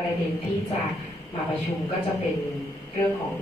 ประเด็นที่จะมาประชุมก็จะเป็นเรื่องของ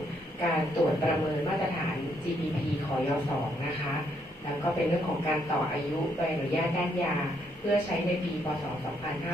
การตรวจประเมินมาตรฐาน GDP ขอย2นะคะ แล้วก็เป็นเรื่องของการต่ออายุใบอนุญาตด้านยา เพื่อใช้ในปีพศ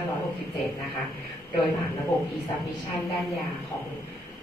2567 นะคะ โดยผ่านระบบ e-submission ด้านยาของ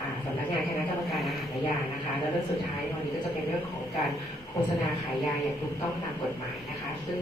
อสำนักงานคณะกรรมการอาหารและยานะคะ แล้วเรื่องสุดท้ายวันนี้ก็จะเป็นเรื่องของการโฆษณาขายยาอย่างถูกต้องตามกฎหมายนะคะ ซึ่ง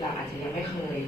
เราอาจจะยังไม่เคย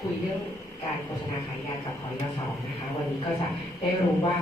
คุยเรื่อง การโฆษณาขายยากับขอยสองนะคะ วันนี้ก็จะได้รู้ว่า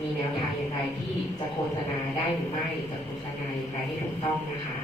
มีแนวทางอย่างไรที่จะโฆษณาได้หรือไม่จะโฆษณาอย่างไรให้ถูกต้องนะคะ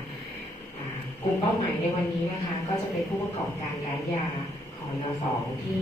กลุ่มเป้าหมายในวันนี้นะคะ ก็จะเป็นผู้ประกอบการร้านยาของยสองที่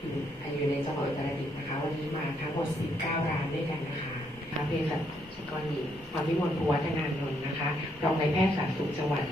อยู่อยู่ในจังหวัดอุตรดิตถ์นะคะ วันนี้มาทั้งหมด 19 ร้านด้วยกันนะคะคาเภสัชกรหญิงพรพิมลภูวัฒนานนท์นะคะรองนายแพทย์สาธารณสุขจังหวัด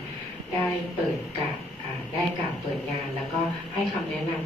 ได้เปิดกับได้กล่าวเปิด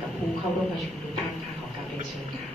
กับผู้เข้าร่วมประชุมทุกท่านค่ะขอการเรียนเชิญค่ะ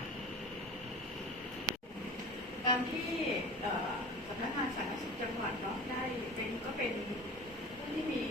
ตามที่สำนักงานสาธารณสุขจังหวัดเนาะได้เป็นก็เป็นผู้ที่มี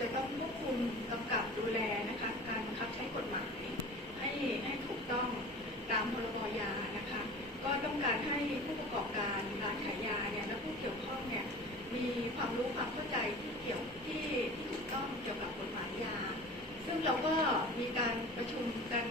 จะต้องควบคุมกำกับดูแลนะคะการบังคับใช้กฎหมายให้ให้ถูกต้องตามพรบยานะคะ ก็ต้องการให้ผู้ประกอบการร้านขายยาเนี่ยและผู้เกี่ยวข้องเนี่ยมีความรู้ความเข้าใจที่เกี่ยวที่ที่ถูกต้องเกี่ยวกับกฎหมายยา ซึ่งเราก็มีการประชุมกัน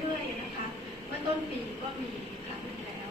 เรื่อยๆนะคะ เมื่อต้นปีก็ มีครั้งหนึ่งแล้ว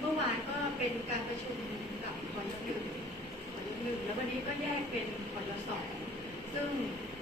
เมื่อวานก็เป็นการประชุมกับขอยหนึ่งขอยหนึ่งแล้ววันนี้ก็แยกเป็นขอยสองซึ่ง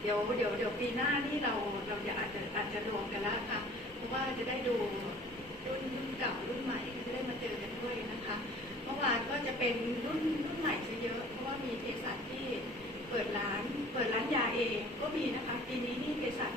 เดี๋ยวเดี๋ยวเดี๋ยวปีหน้านี่เราเราจะอาจจะอาจจะรวมกันแล้วค่ะ เพราะว่าจะได้ดูรุ่นรุ่นเก่ารุ่นใหม่ก็จะได้มาเจอกันด้วยนะคะ เมื่อวานก็จะเป็นรุ่นรุ่นใหม่ซะเยอะ เพราะว่ามีเภสัชที่เปิดร้านเปิดร้านยาเองก็มีนะคะปีนี้นี่เภสัช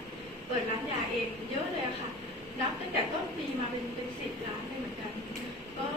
เปิดร้านยาเองเยอะเลยค่ะ นับตั้งแต่ต้นปีมาเป็นเป็นสิบร้านเลยเหมือนกัน ก็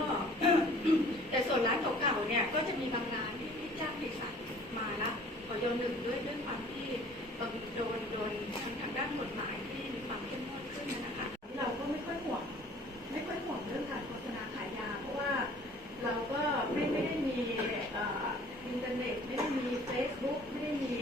แต่ส่วนร้านเก่าๆเนี่ยก็จะมีบางร้านที่ที่จ้างเภสัชมาละขอยหนึ่งด้วยด้วยความที่บางโดนโดนทางทางด้านกฎหมายที่มีความเข้มงวดขึ้นนะคะเราก็ไม่ค่อยห่วงไม่ค่อยห่วงเรื่องการโฆษณาขายยา เพราะว่าเราก็ไม่ไม่ได้มีอินเทอร์เน็ตไม่ได้มี Facebook ไม่ได้มี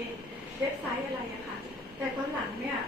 เว็บไซต์อะไรอะค่ะแต่ตอนหลังเนี่ย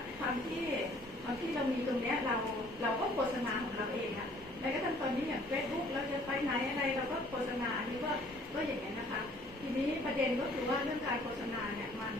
ที่เรามีตรงเนี้ยเราเราก็โฆษณาของเราเองอะแม้กระทั่งตอนนี้อย่างเฟซบุ๊กเราจะไปไหนอะไรเราก็โฆษณาอันนี้ก็ก็อย่างนี้นะคะ ทีนี้ประเด็นก็คือว่าเรื่องการโฆษณาเนี่ยมัน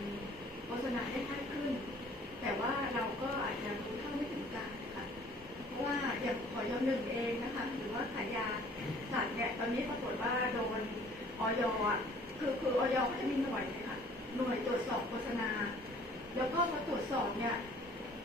โฆษณาได้ง่ายขึ้น แต่ว่าเราก็อาจจะรู้เท่าไม่ถึงการค่ะเพราะว่าอย่างขอยหนึ่งเองนะคะหรือว่าขายยาสัตว์เนี่ยตอนนี้ปรากฏว่าโดนออยอะคือคือออยเขาจะมีหน่วยเลยค่ะหน่วยตรวจสอบโฆษณา แล้วก็พอตรวจสอบเนี่ย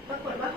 ปรากฏว่า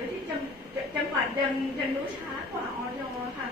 มาที่จังหวัดโดยที่จังจังหวัดยังยังรู้ช้ากว่าออยค่ะ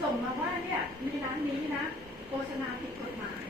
ส่งมาว่าเนี่ยมีร้านนี้นะโฆษณาผิดกฎหมาย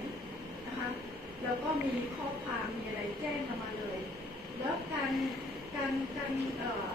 นะคะแล้วก็มีข้อความมีอะไรแจ้งมาเลย แล้วการการการเอ่อ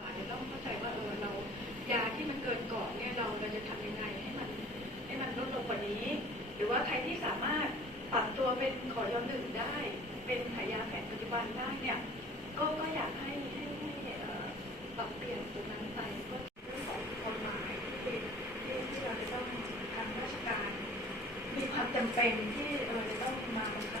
จํเป็นที่เราจะต้องมาบังค้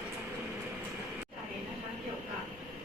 ใจนะคะเกี่ยวกับ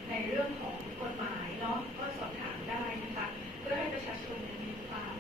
ในเรื่องของกฎหมายเนาะก็สอบถามได้นะคะเพื่อให้ประชาชนมีความ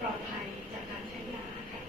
ปลอดภัยจากการใช้ยาค่ะ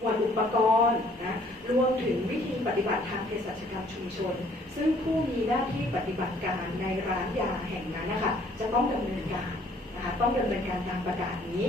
หมวดอุปกรณ์นะรวมถึงวิธีปฏิบัติทางเภสัชกรรมชุมชน ซึ่งผู้มีหน้าที่ปฏิบัติการในร้านยาแห่งนั้นนะคะจะต้องดำเนินการนะคะต้องดำเนินการตามประกาศนี้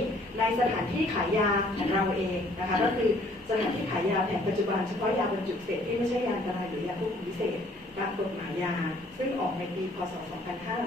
สถานที่ขายยาของเราเองนะคะก็คือสถานที่ขายยาแผนปัจจุบันเฉพาะยาบรรจุเสพที่ไม่ใช่ยาอันตรายหรือยาควบคุมพิเศษตามกฎหมายยา ซึ่งออกในปี พศ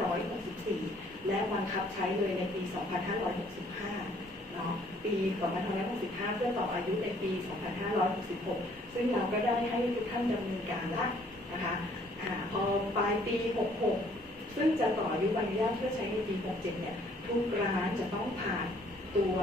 2564 และบังคับใช้เลยในปี 2565 เนาะ ปี 2565 เพื่อต่ออายุในปี 2566 ซึ่งเราก็ได้ให้ทุกท่านดำเนินการละนะคะอ่าพอปลายปี 66 ซึ่งจะต่ออายุใบอนุญาตเพื่อใช้ในปี 67 เนี่ย ทุกร้านจะต้องผ่าน ตัว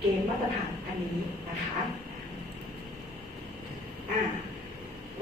เกณฑ์มาตรฐานอันนี้นะคะอ่า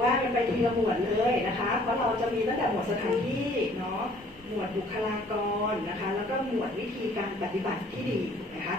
ว่ากันไปทีละหมวดเลยนะคะ เพราะเราจะมีตั้งแต่หมวดสถานที่เนาะ หมวดบุคลากรนะคะ แล้วก็หมวดวิธีการปฏิบัติที่ดีนะคะ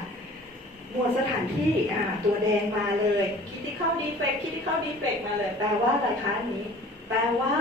หมวดสถานที่อ่าตัวแดงมาเลย critical defect critical defect มาเลยแปลว่าอะไรคะนนี้ แปลว่า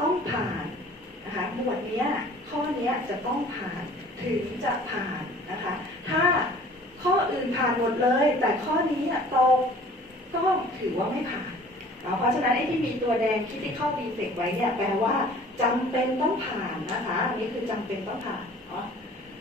ต้องผ่านนะคะ หมวดเนี้ยข้อเนี้ยจะต้องผ่านถึงจะผ่าน อื่นผ่านหมดเลย แต่ข้อนี้น่ะตกก็ถือว่าไม่ผ่าน เพราะฉะนั้นไอ้ที่มีตัวแดง critical defect ไว้เนี่ยแปลว่าจำเป็นต้องผ่านนะคะอันนี้คือจำเป็นต้องผ่านเนาะ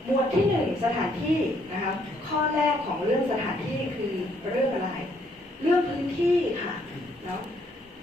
หมวดที่หนึ่งสถานที่นะคะข้อแรกของเรื่องสถานที่คือเรื่องอะไร เรื่องพื้นที่ค่ะเนาะ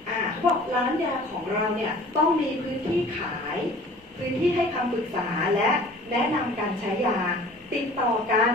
อ่าเขาบอกร้านยาของเราเนี่ยต้องมีพื้นที่ขาย พื้นที่ให้คำปรึกษาและแนะนำการใช้ยาติดต่อกัน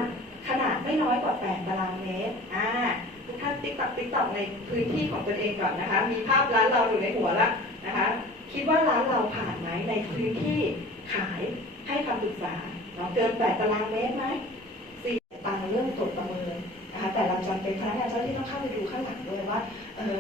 ขนาดไม่น้อยกว่า 8 ตารางเมตร อ่าทุกท่านติ๊กตักติ๊กตักในพื้นที่ของตนเองก่อนนะคะ มีภาพร้านเราอยู่ในหัวแล้วนะคะ คิดว่าร้านเราผ่านไหมในพื้นที่ขายให้คำปรึกษาเนาะเกิน 8 ตารางเมตรไหมสี่ตังเรื่องตรวจประเมินนะคะแต่เราจำเป็นพนักงานเจ้าที่ต้องเข้าไปดูข้างหลังด้วยว่า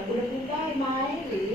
อุณหภูมิได้ไหมหรือ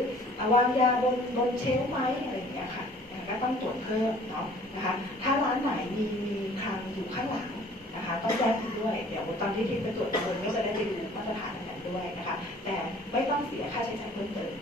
วางยาบนบนเชลไหมอะไรอย่างเงี้ยค่ะก็ต้องตรวจเพิ่มเนาะนะคะถ้าร้านไหนมีมีคลังอยู่ข้างหลัง นะคะต้องแจ้งคุณด้วย เดี๋ยวตอนที่ที่ไปตรวจประเมินก็จะได้ไปดูมาตรฐานนั้นด้วยนะคะ แต่ไม่ต้องเสียค่าใช้จ่ายเพิ่มเติม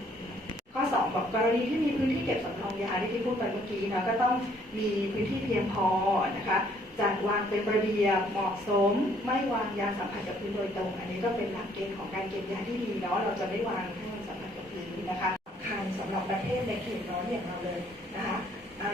ข้อ2บอกกรณีที่มีพื้นที่เก็บสำรองยาที่ที่พูดไปเมื่อกี้นะก็ต้องมีพื้นที่เพียงพอนะคะจัดวางเป็นระเบียบเหมาะสม ไม่วางยาสัมผัสกับพื้นโดยตรง อันนี้ก็เป็นหลักเกณฑ์ของการเก็บยาที่ดีเนาะเราจะไม่วางให้มันสัมผัสกับพื้นนะคะสำคัญสำหรับประเทศในเขตร้อนอย่างเราเลย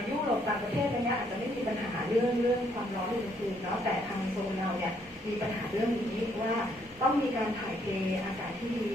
ยุโรปต่างประเทศอะไรเงี้ยอาจจะไม่มีปัญหาเรื่องเรื่องความร้อนอุณหภูมิเนาะแต่ทางโซนเราเนี่ยมีปัญหาเรื่องนี้ว่าต้องมีการถ่ายเทอากาศที่ดี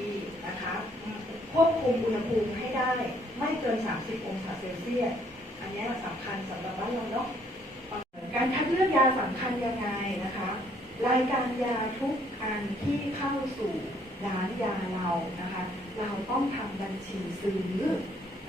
นะคะควบคุมอุณหภูมิให้ได้ ไม่เกิน 30 องศาเซลเซียสอันนี้สำคัญสำหรับบ้านเราเนาะการคัดเลือกยาสำคัญยังไงนะคะ รายการยาทุกอันที่เข้าสู่ร้านยาเรานะคะ เราต้องทำบัญชีซื้อ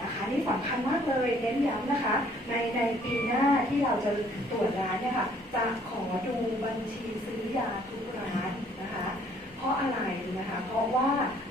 นะคะนี่สำคัญมากเลยเน้นย้ำนะคะ ในในปีหน้าที่เราจะตรวจร้านเนี่ยค่ะจะขอดูบัญชีซื้อยาทุกร้านนะคะ เพราะอะไรนะคะเพราะว่า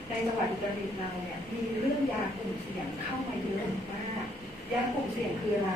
ในจังหวัดอุตรดิตถ์เราเนี่ยมีเรื่องยากลุ่มเสี่ยงเข้ามาเยอะมากยากลุ่มเสี่ยงคืออะไร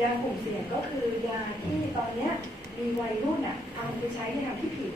ยากลุ่มเสี่ยงก็คือยาที่ตอนเนี้ยมีวัยรุ่นอะเอาไปใช้ในทางที่ผิด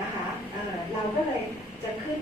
นะคะเเราก็เลยจะขึ้น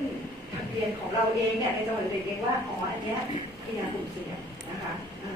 เบียนของเราเองเนี่ยในจังหวัดอุตรดิตถ์เองว่าอ๋ออันเนี้ยคือยากลุ่มเสี่ยงนะคะ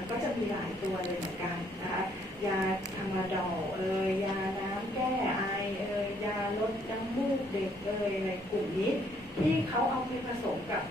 ก็จะมีหลายตัวเลยเหมือนกันนะคะยาธรรมดอเอยยาน้ำแก้ไอเอยยาลดน้ำมูกเด็กเอยในกลุ่มนี้ ที่เขาเอาไปผสมกับ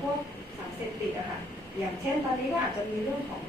พวกสารเสพติดอะค่ะอย่างเช่นตอนนี้ก็อาจจะมีเรื่องของ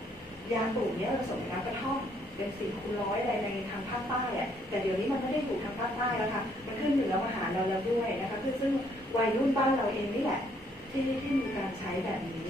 ยากลุ่มเนี้ยผสมกับน้ำกระท่อมเป็นสี่คูณร้อยอะไรในทางภาคใต้แหละแต่เดี๋ยวนี้มันไม่ได้อยู่ทางภาคใต้แล้วค่ะมันขึ้นอยู่แล้วมาหาเราแล้วด้วยนะคะคือซึ่ง วัยรุ่นบ้านเราเองนี่แหละ ที่ที่มีการใช้แบบนี้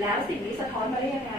แล้วสิ่งนี้สะท้อนมาได้ยังไง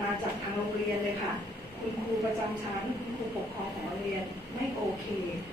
มาจากทางโรงเรียนเลยค่ะ คุณครูประจำชั้น คุณครูปกครองของโรงเรียนไม่โอเค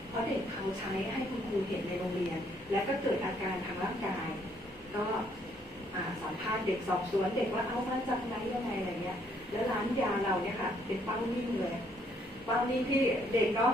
เพราะเด็กเขาใช้ให้คุณครูเห็นในโรงเรียน และก็เกิดอาการทางร่างกาย ก็สัมภาษณ์เด็กสอบสวนเด็กว่าเอามาจากไหนยังไงอะไรเงี้ย แล้วร้านยาเราเนี่ยค่ะเป็นเป้านิ่งเลย เป้านิ่งที่เด็กเนาะ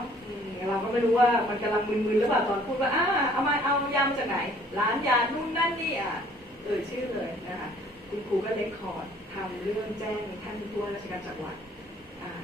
เราก็ไม่รู้ว่ามันกำลังมึนๆหรือเปล่าตอนพูดว่าอ่าเอามาเอายามาจากไหน ร้านยานู่นนั่นนี่อะเอ่ยชื่อเลยนะคะคุณครูก็เลคคอร์ดทำเรื่องแจ้งท่านผู้ว่าราชการจังหวัด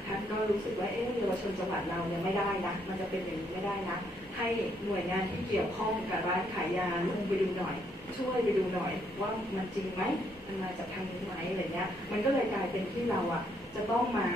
ท่านก็รู้สึกว่าเอ๊ะเยาวชนจังหวัดเราเนี่ยไม่ได้นะมันจะเป็นอย่างนี้ไม่ได้นะ ให้หน่วยงานที่เกี่ยวข้องกับร้านขายยาลงไปดูหน่อย ช่วยไปดูหน่อยว่ามันจริงไหมมันมาจากทางนี้ไหมอะไรเงี้ยมันก็เลยกลายเป็นที่เราอะจะต้องมา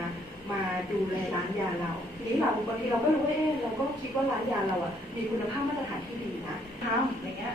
มาดูแลร้านยาเรา ทีนี้เราบางทีเราก็รู้ว่าเอ๊ะเราก็คิดว่าร้านยาเราอะมีคุณภาพมาตรฐานที่ดีนะทำอะไรเงี้ย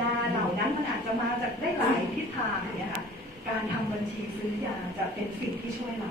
ยาเหล่านั้นมันอาจจะมาจากได้หลายทิศทางอย่างเงี้ยค่ะการทำบัญชีซื้อยาจะเป็นสิ่งที่ช่วยเรา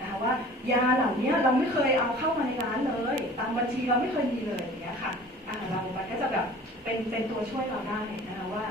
นะคะว่ายาเหล่านี้เราไม่เคยเอาเข้ามาในร้านเลย ตามบัญชีเราไม่เคยมีเลยอย่างเงี้ยค่ะเรามันก็จะแบบเป็นเป็นตัวช่วยเราได้นะคะว่า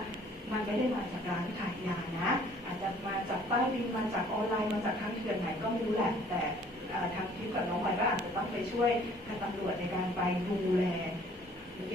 มันไม่ได้มาจากร้านขายยานะ อาจจะมาจากป้ายบินมาจากออนไลน์มาจากทางเถื่อนไหนก็ไม่รู้แหละแต่ ทางทิพกับน้องพลอยก็อาจจะต้องไปช่วยทางตำรวจในการไปดูแล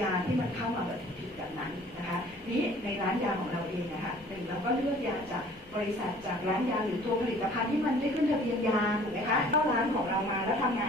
ยาที่มันเข้ามาแบบผิดๆแบบนั้นนะคะนี่ในร้านยาของเราเองนะคะหนึ่งเราก็เลือกยาจากบริษัทจากร้านยาหรือตัวผลิตภัณฑ์ที่มันได้ขึ้นทะเบียนยาถูกไหมคะเข้าร้านของเรามาแล้วทำไง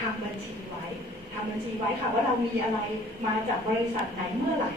ทำบัญชีไว้ทำบัญชีไว้ค่ะว่าเรามีอะไรมาจากบริษัทไหนเมื่อไหร่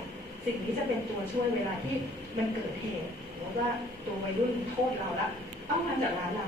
สิ่งนี้จะเป็นตัวช่วยเวลาที่มันเกิดเหตุหรือว่าตัววัยรุ่นโทษเราละเอามาจากร้านเรา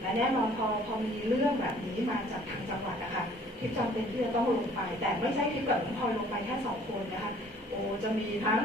และแน่นอนพอพอมีเรื่องแบบนี้มาจากทางจังหวัดนะคะทิพย์จำเป็นที่จะต้องลงไป แต่ไม่ใช่ทิพย์กับน้องพลอยลงไปแค่สองคนนะคะโอ้จะมีทั้ง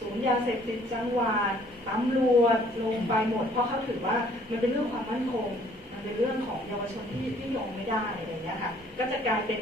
ศูนย์ยาเสพติดจังหวัดตำรวจลงไปหมด เพราะเขาถือว่ามันเป็นเรื่องความมั่นคง มันเป็นเรื่องของเยาวชนที่ที่ลงไม่ได้อะไรอย่างเงี้ยค่ะ ก็จะกลายเป็น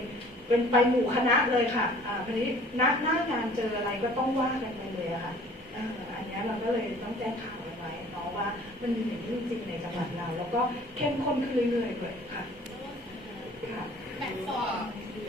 เป็นไปหมู่คณะเลยค่ะ อ่าทีนี้หน้าหน้างานเจออะไรก็ต้องว่ากันไปเลยอะค่ะอันนี้เราก็เลยต้องแจ้งข่าวเอาไว้เนาะว่า มันมีอย่างนี้จริงๆในจังหวัดเรา แล้วก็เข้มข้นขึ้นเรื่อยๆเลยค่ะค่ะคือว่า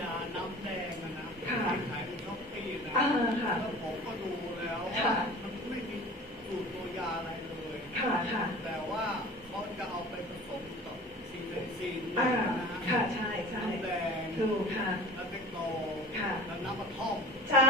ยาน้ำแดงอะนะค่ะที่ขายในช้อปปี้นะอ่าค่ะแล้วผมก็ดูแล้วค่ะ มันไม่มีสูตรตัวยาอะไรเลย ค่ะค่ะแต่ว่าเขาจะเอาไปผสมกับซีเรซีนอ่านะฮะค่ะใช่ใช่น้ำแดงถูกค่ะ แล้วเป็นโตค่ะแล้วน้ำกระท่อม ใช่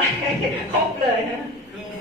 ครบเลยฮะ คือ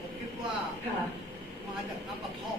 ผมคิดว่า ค่ะ มาจากน้ำกระท่อม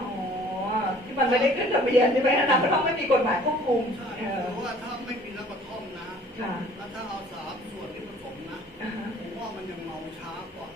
อ๋อ ที่ มันไม่ได้ขึ้นทะเบียนใช่ไหมคะนะเพราะต้องไม่มีกฎหมายควบคุมใช่เออคือว่าถ้าไม่มีน้ำกระท่อมนะค่ะแล้วถ้าเอาสามส่วนที่ผสมนะอ่าฮะผมว่ามันยังเมาช้ากว่า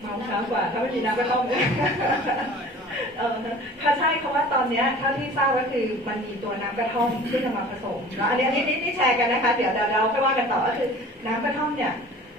เมาช้ากว่า ถ้าไม่มีน้ำกระท่อมเนี่ยใช่ใช่เออค่ะใช่เพราะว่าตอนเนี้ยเท่าที่ทราบก็คือมันมีตัวน้ำกระท่อมที่จะมาผสมแล้วอันนี้อันนี้นี่นี่แชร์กันนะคะเดี๋ยวเดี๋ยวเราค่อยว่ากันต่อก็คือน้ำกระท่อมเนี่ย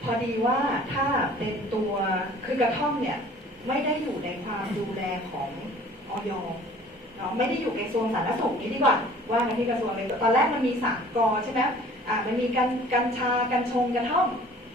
พอดีว่าถ้าเป็นตัวคือกระท่อมเนี่ยไม่ได้อยู่ในความดูแลของออย เนาะไม่ได้อยู่ในกระทรวงสาธารณสุขนี้ดีกว่าว่ากันที่กระทรวงเลยตอนแรกมันมีสามกอใช่ไหมอ่ามันมีกัญกัญชากัญชงกระท่อม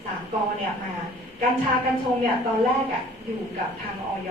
สามกอเนี่ยมากัญชากัญชงเนี่ยตอนแรกอะอยู่กับทางออย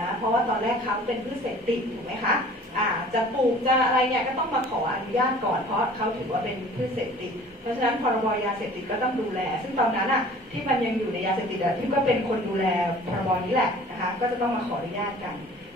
นะเพราะว่าตอนแรกเขาเป็นพืชเสพติดถูกไหมคะอ่าจะปลูกจะอะไรเนี่ยก็ต้องมาขออนุญาตก่อนเพราะเขาถือว่าเป็นพืชเสพติด เพราะฉะนั้นพรบยาเสพติดก็ต้องดูแล ซึ่งตอนนั้นอะที่มันยังอยู่ในยาเสพติดอะที่ก็เป็นคนดูแลพรบนี้แหละนะคะก็จะต้องมาขออนุญาตกัน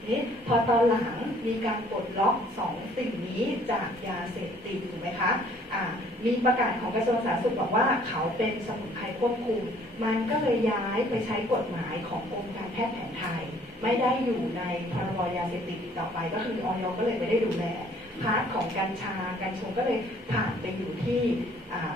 นี่พอตอนหลังมีการปลดล็อกสองสิ่งนี้จากยาเสพติดถูกไหมคะอ่ามีประกาศของกระทรวงสาธารณสุขบอกว่าเขาเป็นสมุนไพรควบคุม มันก็เลยย้ายไปใช้กฎหมายของกรมการแพทย์แผนไทย ไม่ได้อยู่ในพรบยาเสพติดต่อไป ก็คือออยก็เลยไม่ได้ดูแลพาร์ทของกัญชากัญชงก็เลยผ่านไปอยู่ที่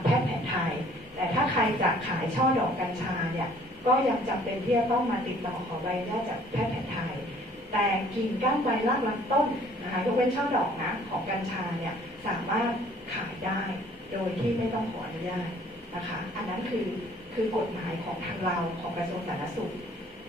แพทย์แผนไทย แต่ถ้าใครจะขายช่อดอกกัญชาเนี่ยก็ยังจำเป็นที่จะต้องมาติดต่อขอใบอนุญาตจากแพทย์แผนไทย แต่กิ่งก้านใบรากลำต้นนะคะยกเว้นช่อดอกนะของกัญชาเนี่ยสามารถขายได้โดยที่ไม่ต้องขออนุญาตนะคะอันนั้นคือคือกฎหมายของทางเราของกระทรวงสาธารณสุข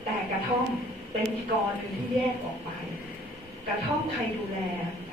แต่กระท่อมเป็นอีกรหนึ่งที่แยกออกไป กระท่อมใครดูแล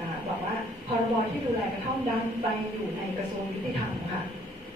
อ่าบอกว่าพรบที่ดูแลกระท่อมดันไปอยู่ในกระทรวงยุติธรรมค่ะ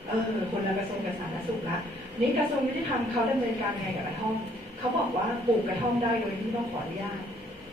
เออคนละกระทรวงกับสาธารณสุขละนี่กระทรวงยุติธรรมเขาดำเนินการไงกับกระท่อมเขาบอกว่าปลูกกระท่อมได้โดยที่ไม่ต้องขออนุญาต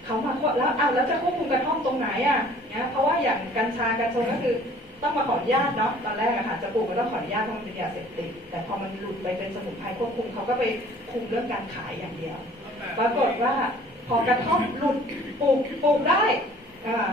เขามาควบแล้วอ้าวแล้วจะควบคุมกระท่อมตรงไหนอะเนี่ยเพราะว่าอย่างกัญชากัญชงก็คือต้องมาขออนุญาตเนาะตอนแรกอะค่ะจะปลูกก็ต้องขออนุญาตเพราะมันเป็นยาเสพติดแต่พอมันหลุดไปเป็นสมุนไพรควบคุมเขาก็ไปคุมเรื่องการขายอย่างเดียวปรากฏว่าพอกระท่อมหลุดปลูกปลูกได้อ่า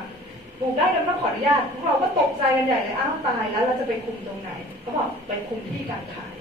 ปลูกได้โดยไม่ต้องขออนุญาตพวกเราก็ตกใจกันใหญ่เลยอ้าวตายแล้วเราจะไปคุมตรงไหนก็บอกไปคุมที่การขาย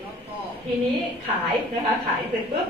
แล้วก็ทีนี้ขายนะคะขายเสร็จปุ๊บ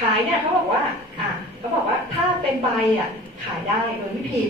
ขายเนี่ยเขาบอกว่า อะเขาบอกว่าถ้าเป็นใบอะขายได้โดยไม่ผิด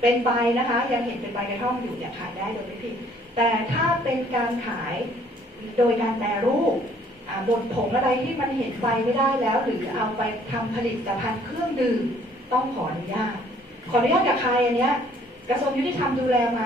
เป็นใบนะคะ ยังเห็นเป็นใบกระท่อมอยู่เนี่ยขายได้โดยไม่ผิด แต่ถ้าเป็นการขายโดยการแปรรูปอ่าบดผงอะไรที่มันเห็นใบไม่ได้แล้ว หรือเอาไปทำผลิตภัณฑ์เครื่องดื่มต้องขออนุญาต ขออนุญาตกับใครอันเนี้ยกระทรวงยุติธรรมดูแลไหม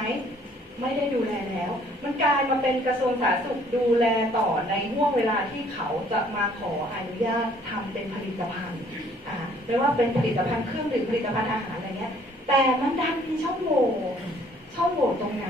ไม่ได้ดูแลแล้ว มันกลายมาเป็นกระทรวงสาธารณสุขดูแลต่อในห่วงเวลาที่เขาจะมาขออนุญาตทำเป็นผลิตภัณฑ์อ่าไม่ว่าเป็นผลิตภัณฑ์เครื่องดื่มผลิตภัณฑ์อาหารอะไรเงี้ย แต่มันดันมีช่องโหว่ช่องโหว่ตรงไหน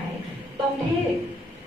ตรงที่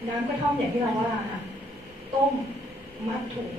น้ำกระท่อมอย่างที่เราว่าค่ะต้มมัดถุง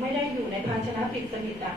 ไม่ได้อยู่ในภาชนะปิดสนิทอะ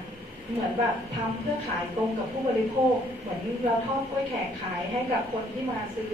เหมือนแบบทำเพื่อขายตรงกับผู้บริโภค เหมือนเราทอดกล้วยแขกขายให้กับคนที่มาซื้อ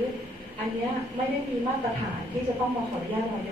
อันนี้ไม่ได้มีมาตรฐานที่จะต้องมาขออนุญาตออย